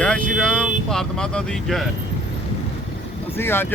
ਜੈ ਸ਼੍ਰੀ ਰਾਮ, ਭਾਰਤ ਮਾਤਾ ਦੀ ਜੈ। ਅਸੀਂ ਅੱਜ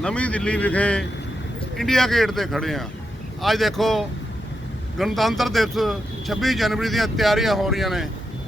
ਨਵੀਂ ਦਿੱਲੀ ਵਿਖੇ ਇੰਡੀਆ ਗੇਟ ਤੇ ਖੜੇ ਆ ਅੱਜ ਦੇਖੋ, ਗਣਤੰਤਰ ਦਿਵਸ 26 ਜਨਵਰੀ ਦੀਆਂ ਤਿਆਰੀਆਂ ਹੋ ਰਹੀਆਂ ਨੇ।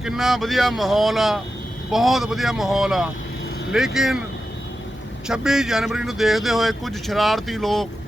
ਕਿੰਨਾ ਵਧੀਆ ਮਾਹੌਲ ਆ, ਬਹੁਤ ਵਧੀਆ ਮਾਹੌਲ ਆ। ਲੇਕਿਨ 26 ਜਨਵਰੀ ਨੂੰ ਦੇਖਦੇ ਹੋਏ ਕੁਝ ਸ਼ਰਾਰਤੀ ਲੋਕ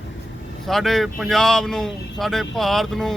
ਸਾਡੇ ਪੰਜਾਬ ਨੂੰ, ਸਾਡੇ ਭਾਰਤ ਨੂੰ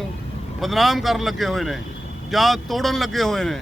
ਬਦਨਾਮ ਕਰਨ ਲੱਗੇ ਹੋਏ ਨੇ ਜਾਂ ਤੋੜਨ ਲੱਗੇ ਹੋਏ ਨੇ।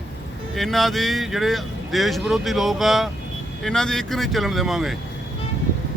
ਇਹਨਾਂ ਦੀ ਜਿਹੜੇ ਦੇਸ਼ ਵਿਰੋਧੀ ਲੋਕ ਆ, ਇਹਨਾਂ ਦੀ ਇੱਕ ਨਹੀਂ ਚੱਲਣ ਦੇਵਾਂਗੇ।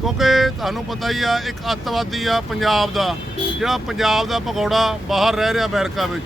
ਕਿਉਂਕਿ ਤੁਹਾਨੂੰ ਪਤਾ ਹੀ ਆ, ਇੱਕ ਅੱਤਵਾਦੀ ਆ ਪੰਜਾਬ ਦਾ, ਜਿਹੜਾ ਪੰਜਾਬ ਦਾ ਭਗੌੜਾ ਬਾਹਰ ਰਹਿ ਰਿਹਾ ਅਮਰੀਕਾ ਵਿੱਚ,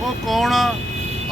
ਉਹ ਕੌਣ ਆ?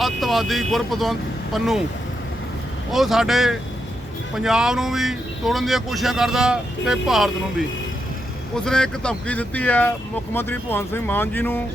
ਅੱਤਵਾਦੀ ਗੁਰਪਤਵੰਤ ਪੰਨੂ। ਉਹ ਸਾਡੇ ਪੰਜਾਬ ਨੂੰ ਵੀ ਤੋੜਨ ਦੀਆਂ ਕੋਸ਼ਿਸ਼ਾਂ ਕਰਦਾ ਤੇ ਭਾਰਤ ਨੂੰ ਵੀ। ਉਸਨੇ ਇੱਕ ਧਮਕੀ ਦਿੱਤੀ ਆ ਮੁੱਖ ਮੰਤਰੀ ਭਗਵੰਤ ਸਿੰਘ ਮਾਨ ਜੀ ਨੂੰ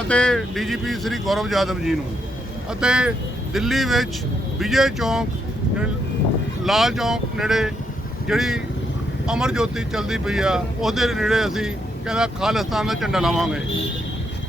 ਅਤੇ ਡੀਜੀਪੀ ਸ੍ਰੀ ਗੌਰਵ ਯਾਦਵ ਜੀ ਨੂੰ ਅਤੇ ਦਿੱਲੀ ਵਿੱਚ ਵਿਜੇ ਚੌਂਕ ਲਾਲ ਚੌਂਕ ਨੇੜੇ ਜਿਹੜੀ ਅਮਰ ਜੋਤੀ ਚੱਲਦੀ ਪਈ ਆ, ਉਹਦੇ ਨੇੜੇ ਅਸੀਂ ਕਹਿੰਦਾ ਖਾਲਿਸਤਾਨ ਦਾ ਝੰਡਾ ਲਾਵਾਂਗੇ।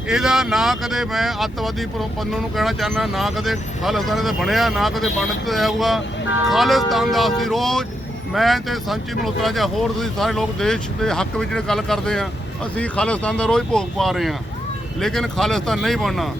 ਇਹਦਾ ਨਾ ਕਦੇ ਮੈਂ ਅੱਤਵਾਦੀ ਪਰ- ਪੰਨੂ ਨੂੰ ਕਹਿਣਾ ਚਾਹੁੰਦਾ, ਨਾ ਕਦੇ ਖਾਲਿਸਤਾਨ ਦਾ ਬਣਿਆ, ਨਾ ਕਦੇ ਬਣ ਦਿੱਤਾ ਜਾਊਗਾ ਖਾਲਿਸਤਾਨ ਦਾ ਅਸੀਂ ਰੋਜ਼ ਮੈਂ ਤੇ ਸੰਚੀ ਮਲਹੋਤਰਾ ਜਾਂ ਹੋਰ ਤੁਸੀਂ ਸਾਰੇ ਲੋਕ ਦੇਸ਼ ਦੇ ਹੱਕ ਵਿੱਚ ਜਿਹੜੇ ਗੱਲ ਕਰਦੇ ਆ, ਅਸੀਂ ਖਾਲਿਸਤਾਨ ਦਾ ਰੋਜ਼ ਭੋਗ ਪਾ ਰਹੇ ਆ। ਲੇਕਿਨ ਖਾਲਿਸਤਾਨ ਨਹੀਂ ਬਣਨਾ।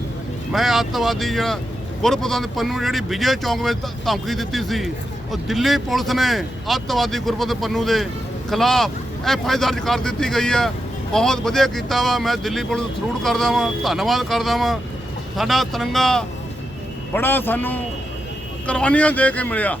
ਮੈਂ ਅੱਤਵਾਦੀ ਜਿਹੜਾ ਗੁਰਪਤਵੰਤ ਪੰਨੂ ਜਿਹੜੀ ਵਿਜੇ ਚੌਂਕ ਵਿੱਚ ਧਮਕੀ ਦਿੱਤੀ ਸੀ, ਉਹ ਦਿੱਲੀ ਪੁਲਿਸ ਨੇ ਅੱਤਵਾਦੀ ਗੁਰਪਤਵੰਤ ਪੰਨੂ ਦੇ ਖਿਲਾਫ ਐਫ ਆਈ ਦਰਜ ਕਰ ਦਿੱਤੀ ਗਈ ਹੈ। ਬਹੁਤ ਵਧੀਆ ਕੀਤਾ ਵਾ, ਮੈਂ ਦਿੱਲੀ ਪੁਲਿਸ ਨੂੰ ਸਲੂਟ ਕਰਦਾ ਵਾਂ, ਧੰਨਵਾਦ ਕਰਦਾ ਵਾਂ। ਸਾਡਾ ਤਿਰੰਗਾ ਬੜਾ ਸਾਨੂੰ ਕੁਰਬਾਨੀਆਂ ਦੇ ਕੇ ਮਿਲਿਆ।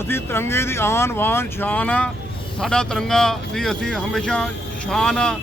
ਅਸੀਂ ਤਿਰੰਗੇ ਦੀ ਆਨ, ਵਾਨ, ਸ਼ਾਨ ਆ। ਸਾਡਾ ਤਿਰੰਗਾ ਦੀ ਅਸੀਂ ਹਮੇਸ਼ਾ ਸ਼ਾਨ ਆ।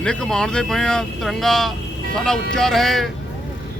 ਨਿੱਘ ਮਾਣਦੇ ਪਏ ਆ। ਤਿਰੰਗਾ ਸਾਡਾ ਉੱਚਾ ਰਹੇ।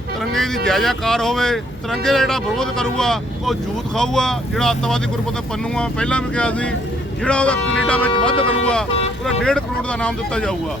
ਤਿਰੰਗੇ ਦੀ ਜਾਇਜ਼ਾ ਕਾਰ ਹੋਵੇ, ਤਿਰੰਗੇ ਦਾ ਜਿਹੜਾ ਵਿਰੋਧ ਕਰੂਗਾ, ਉਹ ਜੂਤ ਖਾਊਗਾ, ਜਿਹੜਾ ਅੱਤਵਾਦੀ ਗੁਰਪਤ ਪੰਨੂ ਆ ਪਹਿਲਾਂ ਵੀ ਕਿਹਾ ਸੀ, ਜਿਹੜਾ ਉਹਦਾ ਕੈਨੇਡਾ ਵਿੱਚ ਵੱਧ ਕਰੂਗਾ, ਉਹਦਾ 1.5 ਕਰੋੜ ਦਾ ਨਾਮ ਦਿੱਤਾ ਜਾਊਗਾ।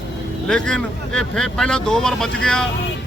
ਲੇਕਿਨ ਇਹ ਫੇ ਪਹਿਲਾਂ ਦੋ ਵਾਰ ਬਚ ਗਿਆ,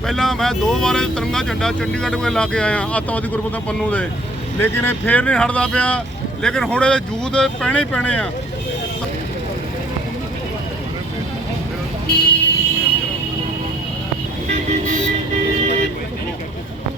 ਪਹਿਲਾਂ ਮੈਂ ਦੋ ਵਾਰ ਤਿਰੰਗਾ ਝੰਡਾ ਚੰਡੀਗੜ੍ਹ ਕੋਲ ਲਾ ਕੇ ਆਇਆ, ਅੱਤਵਾਦੀ ਗੁਰਪਤ ਪੰਨੂ ਦੇ। ਲੇਕਿਨ ਇਹ ਫੇਰ ਨਹੀਂ ਹਟਦਾ ਪਿਆ, ਲੇਕਿਨ ਹੁਣ ਇਹਦੇ ਜੂਤ ਪੈਣੇ ਹੀ ਪੈਣੇ ਆ।